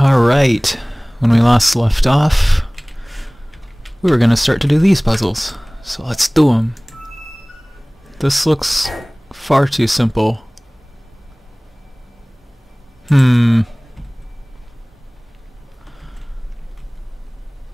Alright, when we last left off, we were going to start to do these puzzles. So let's do them. This looks far too simple. Hmm.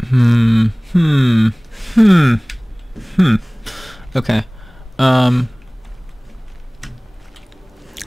Hmm. Hmm. Hmm. Hmm. Okay. Um.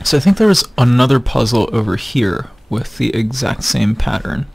So I think there was another puzzle over here with the exact same pattern.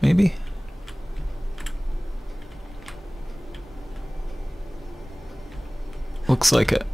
Maybe? Looks like it.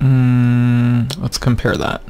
Mm, let's compare that.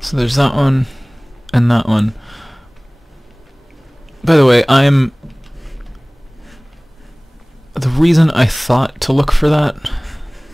So there's that one and that one. By the way, I'm... The reason I thought to look for that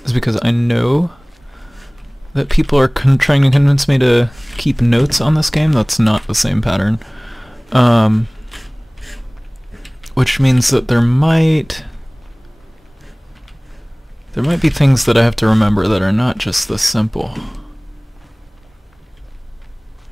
is because I know that people are trying to convince me to keep notes on this game. That's not the same pattern. Um, which means that there might... There might be things that I have to remember that are not just this simple.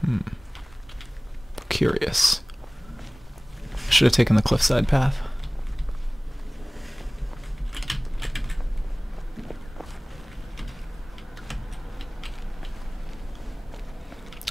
Hmm. Curious. Should have taken the cliffside path.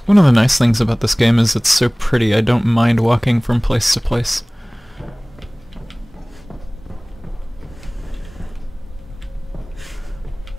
One of the nice things about this game is it's so pretty, I don't mind walking from place to place.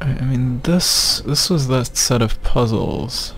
I, mean, this this was that set of puzzles.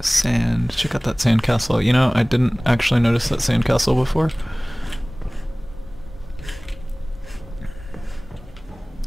Sand. Check out that sandcastle. You know, I didn't actually notice that sandcastle before.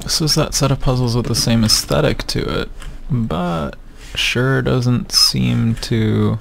This is that set of puzzles with the same aesthetic to it, but sure doesn't seem to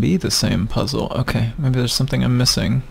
be the same puzzle. Okay, maybe there's something I'm missing.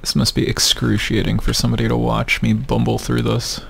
This must be excruciating for somebody to watch me bumble through this.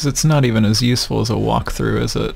Because it's not even as useful as a walkthrough, is it?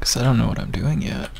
Because I don't know what I'm doing yet.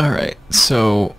Alright, so...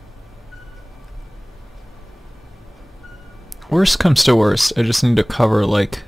Worst comes to worst, I just need to cover, like,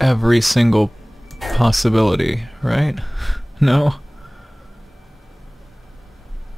every single possibility, right? no?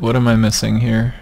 What am I missing here?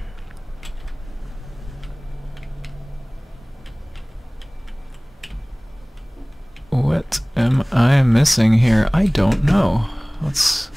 What am I missing here? I don't know. Let's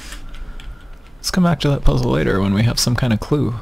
let's come back to that puzzle later when we have some kind of clue.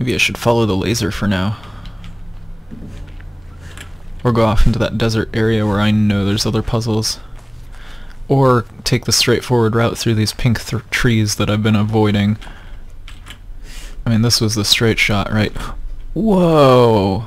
Maybe I should follow the laser for now. Or go off into that desert area where I know there's other puzzles. Or take the straightforward route through these pink th trees that I've been avoiding. I mean, this was the straight shot, right? Whoa!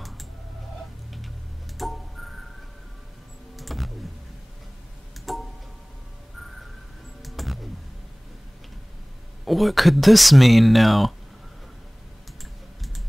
What could this mean now?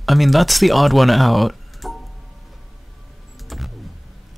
I mean, that's the odd one out.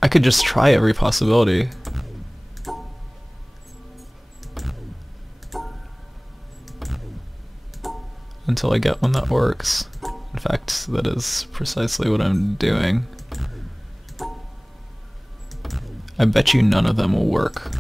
I could just try every possibility. Until I get one that works. In fact, that is precisely what I'm doing. I bet you none of them will work.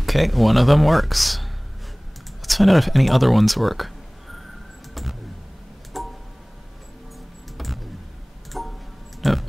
Okay, one of them works. Let's find out if any other ones work.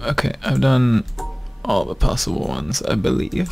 Okay, I've done all the possible ones, I believe.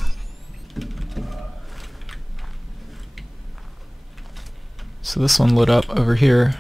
So this one lit up over here.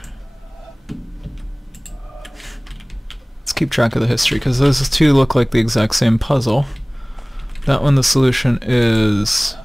Let's keep track of the history, because those two look like the exact same puzzle. That one the solution is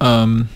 um,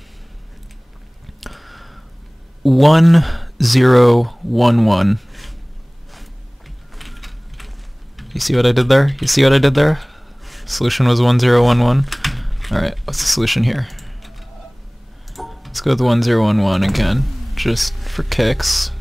one zero one one. You see what I did there? You see what I did there? Solution was one zero one one. Alright, what's the solution here? Let's go with 1011 again, just for kicks.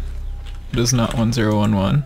It is not 1011.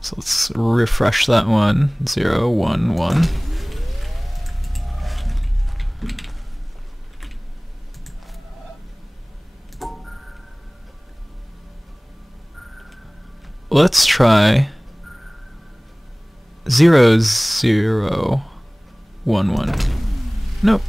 So let's refresh that one. 011. Let's try zero zero one one. Nope.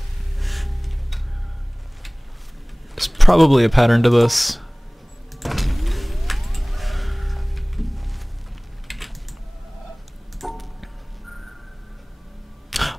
There's probably a pattern to this.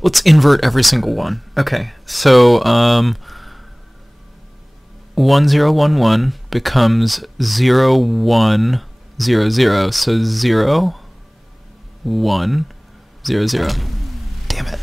Let's invert every single one. Okay, so um, 1011 becomes 0100, so 0, 1, 0, 0. Damn it.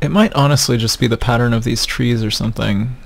It might honestly just be the pattern of these trees or something.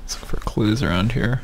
Let's look for clues around here.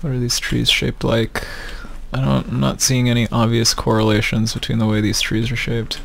What are these trees shaped like? I don't, I'm not seeing any obvious correlations between the way these trees are shaped.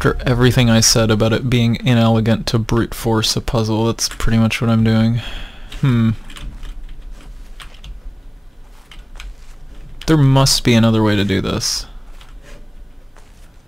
After everything I said about it being inelegant to brute force a puzzle, that's pretty much what I'm doing. Hmm. There must be another way to do this.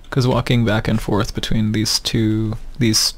Because walking back and forth between these two, these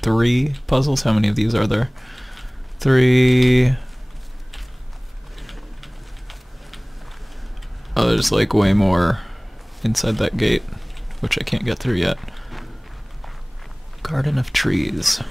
three puzzles, how many of these are there? Three... Oh, there's like way more inside that gate which I can't get through yet. Garden of Trees.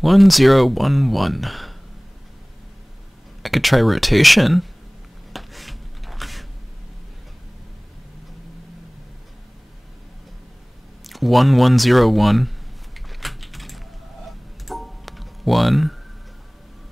1011. I could try rotation. One one zero one. One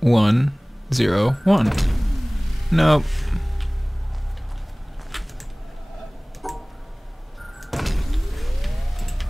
one zero one. Nope.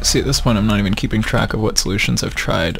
See, at this point I'm not even keeping track of what solutions I've tried.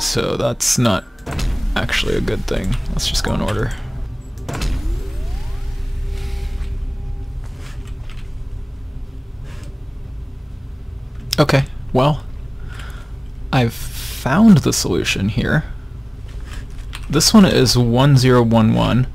So that's not actually a good thing. Let's just go in order. Okay, well, I've found the solution here. This one is 1011,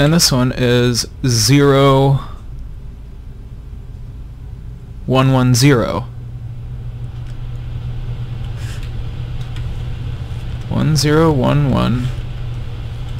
and this one is 0 110. 1011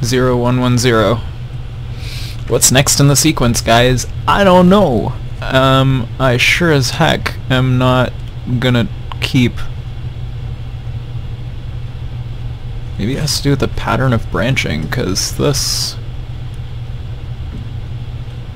0110. What's next in the sequence, guys? I don't know. Um, I sure as heck am not gonna keep... Maybe it has to do with the pattern of branching, because this...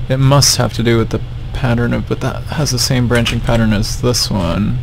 It must have to do with the pattern of, but that has the same branching pattern as this one.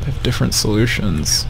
They have different solutions.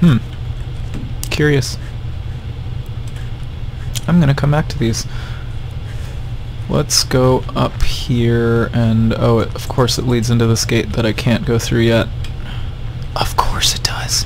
Hmm. Curious. I'm gonna come back to these. Let's go up here and oh it, of course it leads into this gate that I can't go through yet. Of course it does.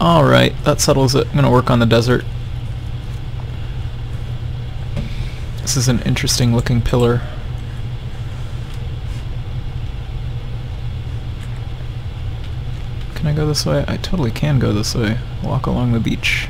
Alright, that settles it. I'm gonna work on the desert. This is an interesting looking pillar. Can I go this way? I totally can go this way. Walk along the beach.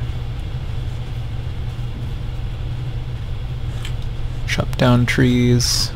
Chop down trees.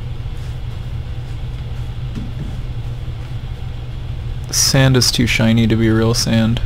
The sand is too shiny to be real sand.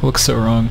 Looks so wrong.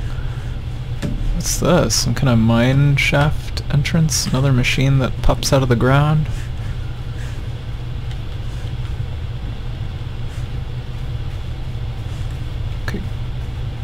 What's this? Some kind of mine shaft entrance, another machine that pops out of the ground. Okay,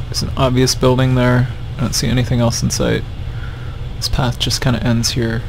there's an obvious building there. I don't see anything else in sight. This path just kind of ends here.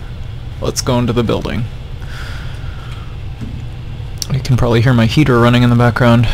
Let's go into the building. You can probably hear my heater running in the background.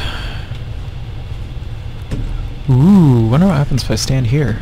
Ooh, wonder what happens if I stand here.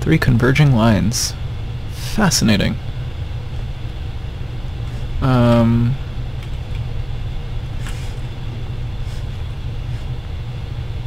Three converging lines. Fascinating. Um...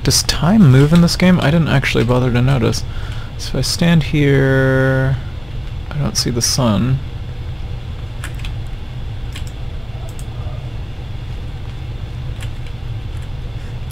Does time move in this game? I didn't actually bother to notice. So if I stand here... I don't see the sun.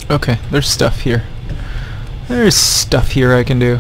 Okay, there's stuff here. There's stuff here I can do.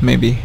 Maybe.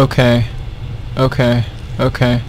Okay. Okay. Okay.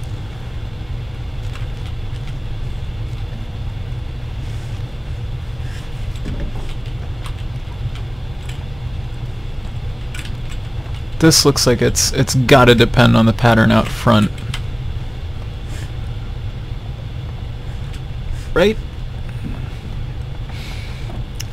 This looks like it's it's gotta depend on the pattern out front. Right?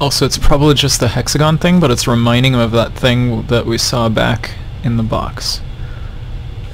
Also, it's probably just the hexagon thing, but it's reminding him of that thing that we saw back in the box.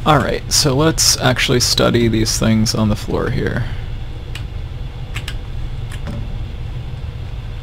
Alright, so let's actually study these things on the floor here.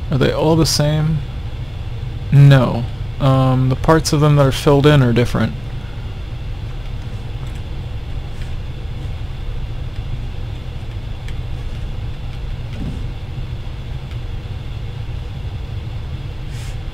Are they all the same? No. Um, the parts of them that are filled in are different.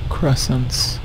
Crescents.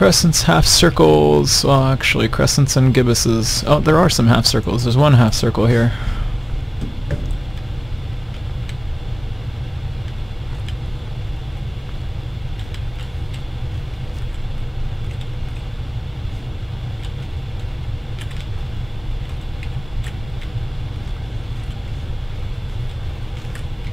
Crescents, half circles, well actually crescents and gibbuses. Oh, there are some half circles. There's one half circle here.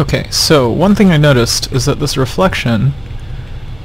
Okay, so one thing I noticed is that this reflection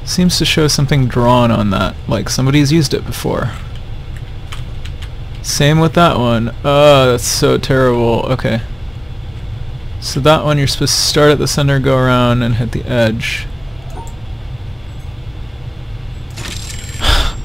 seems to show something drawn on that, like somebody's used it before. Same with that one. Oh, that's so terrible. Okay. So that one you're supposed to start at the center, go around, and hit the edge.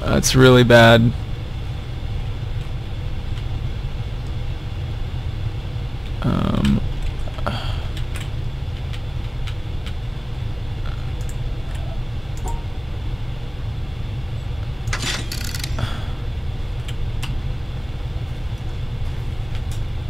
that's really bad.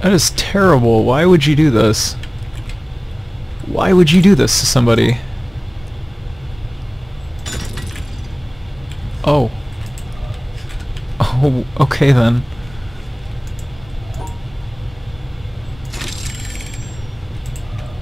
That is terrible. Why would you do this? Why would you do this to somebody? Oh. Oh, okay then.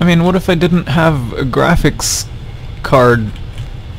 I mean, what if I didn't have a graphics card?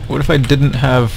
What if I didn't have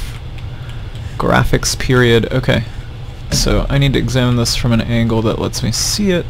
graphics period? Okay. So I need to examine this from an angle that lets me see it.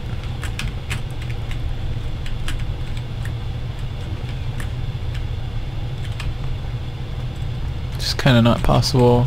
Kind of not possible.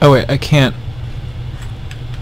Oh wait, I can't...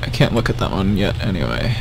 I can't look at that one yet anyway.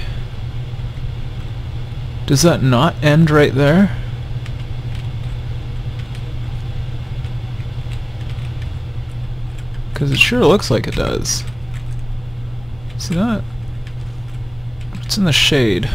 Does that not end right there? Because it sure looks like it does. See that? It's in the shade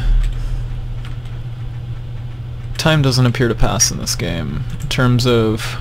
time doesn't appear to pass in this game. In terms of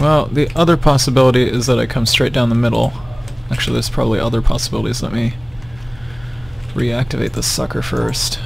well the other possibility is that I come straight down the middle. Actually there's probably other possibilities. Let me reactivate the sucker first.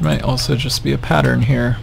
Might also just be a pattern here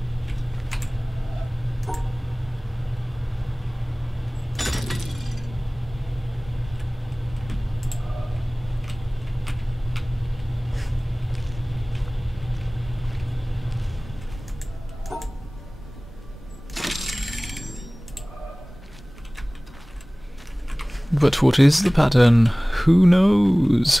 But what is the pattern? Who knows?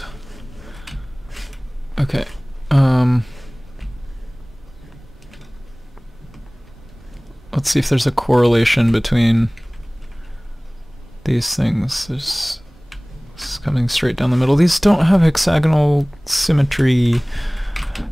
Okay. Um... Let's see if there's a correlation between these things. There's coming straight down the middle. These don't have hexagonal symmetry.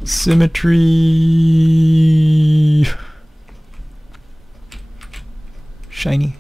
Symmetry. Shiny.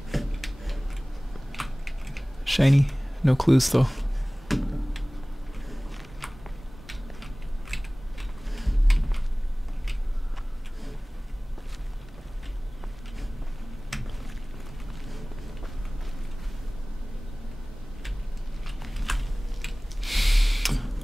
Shiny. No clues though.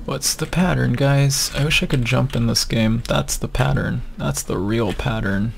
What's the pattern, guys? I wish I could jump in this game. That's the pattern. That's the real pattern.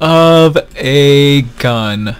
Of a gun.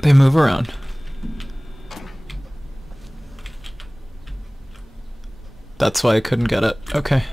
They move around. That's why I couldn't get it. Okay.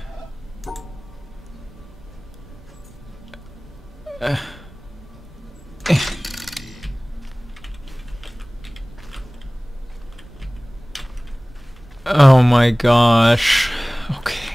Oh my gosh. Okay.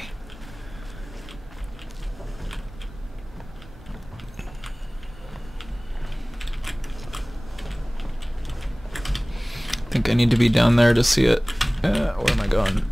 Need to be down there to see it. Uh, where am I going?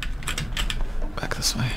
Back this way.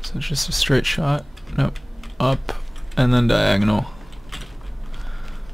So it's just a straight shot. Nope. Up and then diagonal.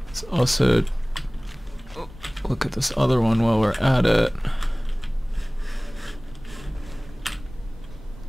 Let's also look at this other one while we're at it.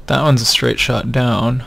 That one's a straight shot down.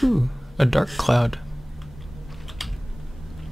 Ooh, a dark cloud.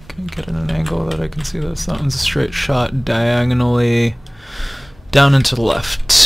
Can I get at an angle that I can see this? That one's a straight shot diagonally down and to the left.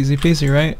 Easy peasy, right?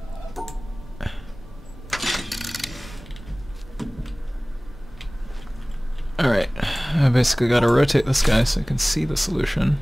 Alright, I basically gotta rotate this guy so I can see the solution.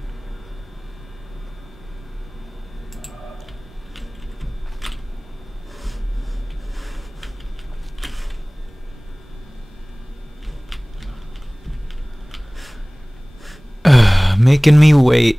making me wait.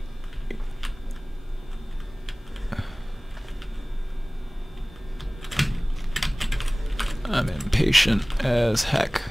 I'm impatient as heck.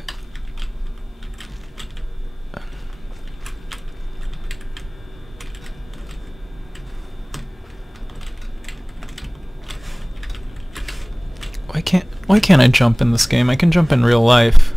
Why can't why can't I jump in this game? I can jump in real life.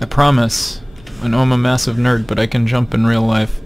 I promise. I know I'm a massive nerd, but I can jump in real life.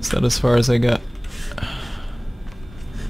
Is that as far as I get?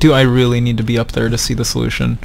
Do I really need to be up there to see the solution?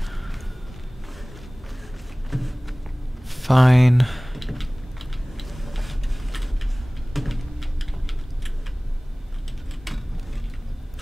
Fine.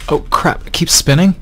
Oh crap, it keeps spinning?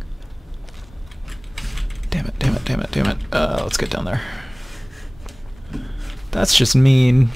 Damn it, damn it, damn it, damn it. Uh, let's get down there. That's just mean.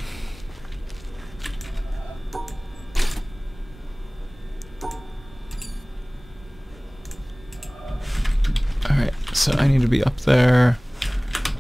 Alright, so I need to be up there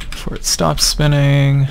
before it stops spinning.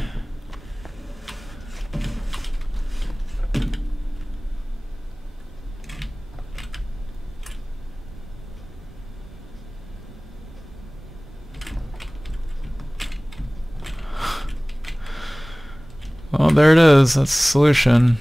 Well, there it is. That's the solution.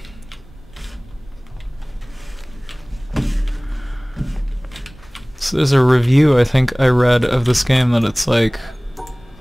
So there's a review I think I read of this game that it's like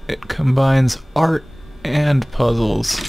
it combines art and puzzles.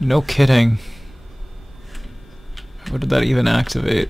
No kidding. What did that even activate?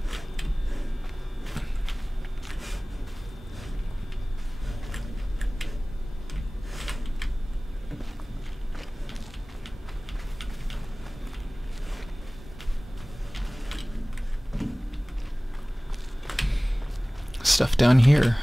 Stuff down here.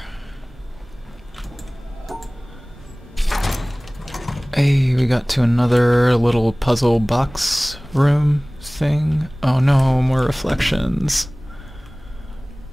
Hey, we got to another little puzzle box room thing. Oh no, more reflections.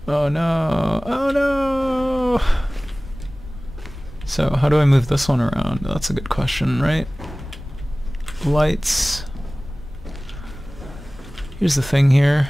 Oh no, oh no! So, how do I move this one around? That's a good question, right? Lights. Here's the thing here.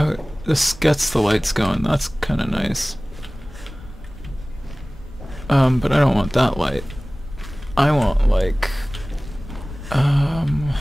Oh, this gets the lights going. That's kind of nice. Um, but I don't want that light. I want, like... Um...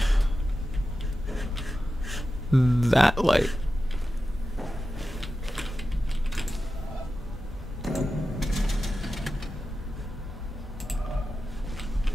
That light.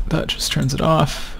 That just turns it off.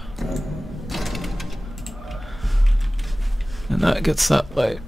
And that gets that light.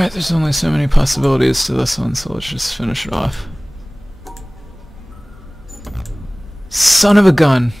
Alright, there's only so many possibilities to this one, so let's just finish it off. Son of a gun!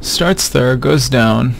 Starts there, goes down.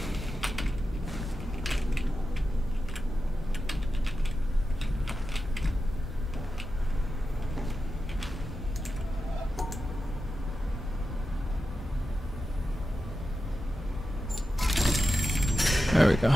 There we go.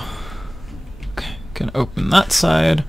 Okay, can open that side.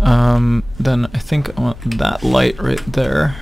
Um, then I think I want that light right there.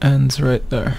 Ends right there.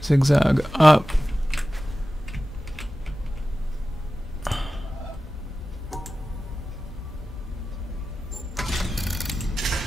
Zigzag up.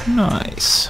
Nice.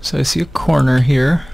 So I see a corner here.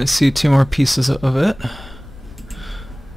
I see two more pieces of it.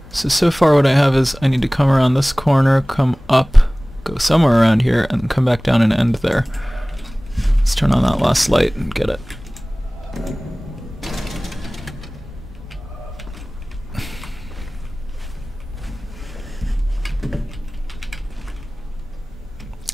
So, so far what I have is I need to come around this corner, come up, go somewhere around here, and come back down and end there. Let's turn on that last light and get it.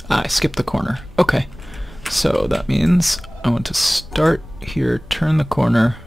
Ah, I skipped the corner. Okay. So that means I want to start here, turn the corner,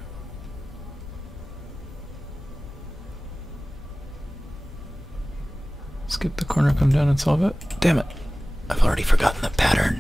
skip the corner, come down and solve it. Damn it. I've already forgotten the pattern.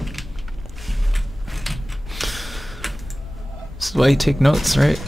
This is why you take notes, right?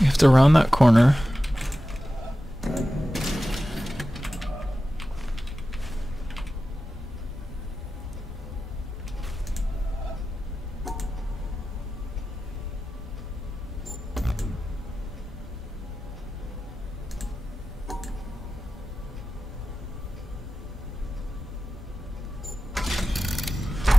You have to round that corner.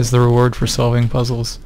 Always the reward for solving puzzles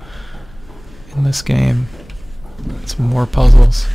in this game. It's more puzzles.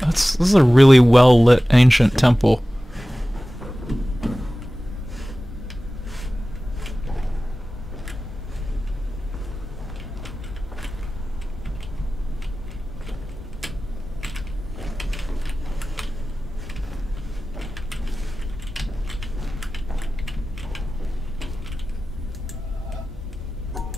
That's this is a really well lit ancient temple.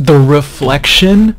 The reflection?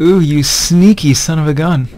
Ooh, you sneaky son of a gun.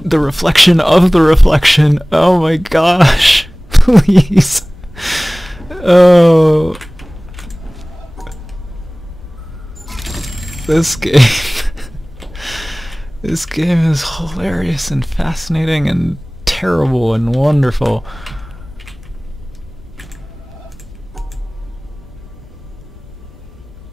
The reflection of the reflection. Oh my gosh. Please. Oh. This game. this game is hilarious and fascinating and terrible and wonderful.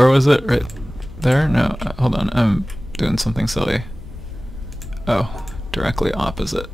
Where was it? Right there? No, uh, hold on. I'm doing something silly. Oh, directly opposite.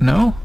No?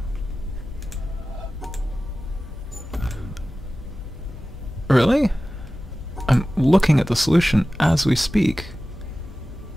Really? I'm looking at the solution as we speak.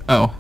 Oh.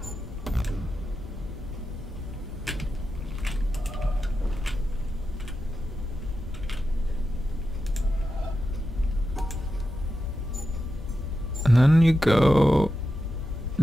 And then you go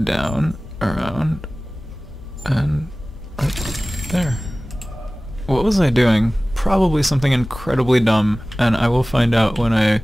down, around, and right there. What was I doing? Probably something incredibly dumb, and I will find out when I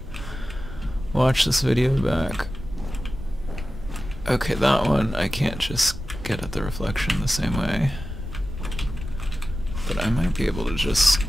watch this video back. Okay, that one, I can't just get at the reflection the same way. But I might be able to just...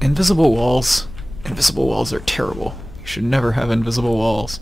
Invisible walls. Invisible walls are terrible. You should never have invisible walls.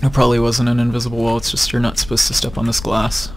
It probably wasn't an invisible wall, it's just you're not supposed to step on this glass.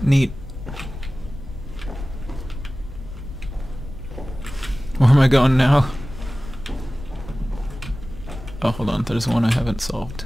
Neat. Where am I going now? Oh, hold on. There's one I haven't solved.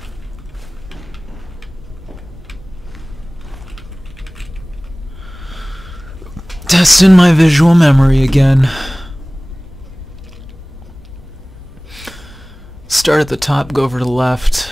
Testing my visual memory again. Start at the top, go over to the left.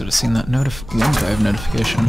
I'd have seen that notif OneDrive notification.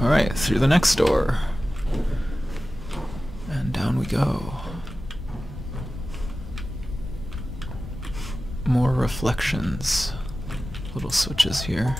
Alright, through the next door. And down we go. More reflections. Little switches here.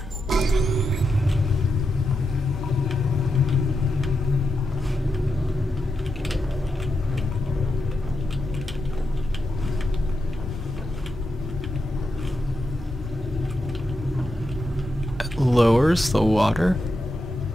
Lowers the water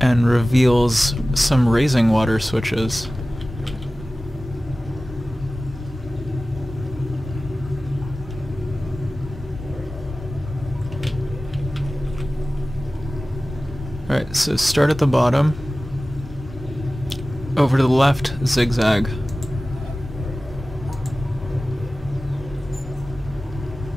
and reveals some raising water switches. Alright, so start at the bottom. Over to the left, zigzag.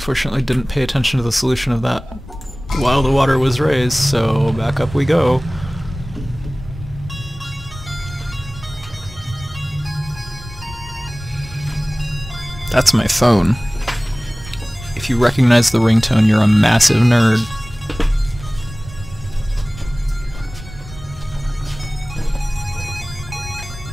Unfortunately didn't pay attention to the solution of that while the water was raised, so back up we go. That's my phone. If you recognize the ringtone, you're a massive nerd.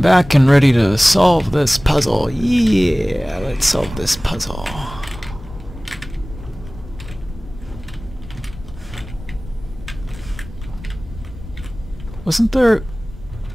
Back and ready to solve this puzzle. Yeah, let's solve this puzzle. Wasn't there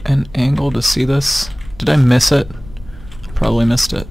an angle to see this? Did I miss it? Probably missed it.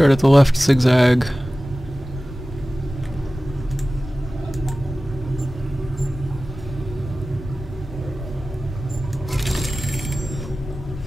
Start at the left zigzag.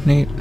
Neat.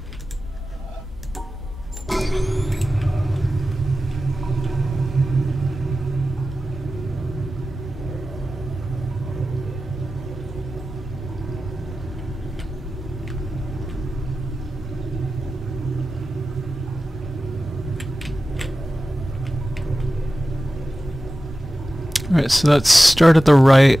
Alright, so let's start at the right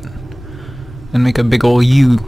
and make a big ol' U.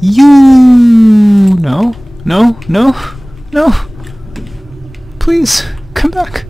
U. No, no, no, no. Please, come back.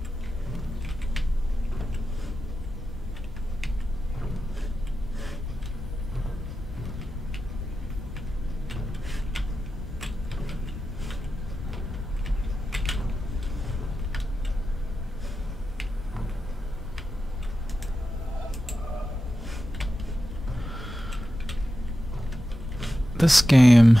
This game...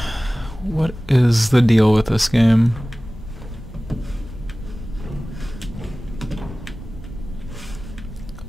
What is the deal with this game?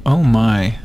Oh my.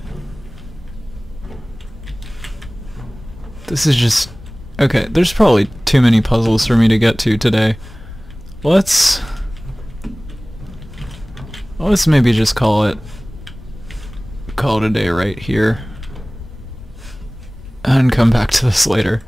This is just... Okay, there's probably too many puzzles for me to get to today. Let's... Let's maybe just call it... Call it a day right here. And come back to this later.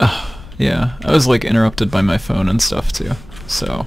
Uh, yeah, I was like interrupted by my phone and stuff too, so...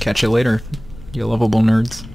Catch you later, you lovable nerds.